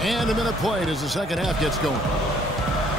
And a minute played as the second half gets going.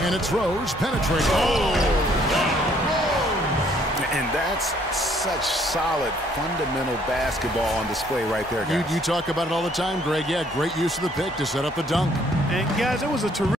And it's Rose penetrating. Oh! oh, oh and that's such solid, fundamental basketball on display right there, guys. You, you talk about it all the time, Greg. Yeah, great use of the pick to set up a dunk. And, guys, it was a terrific